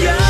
yeah.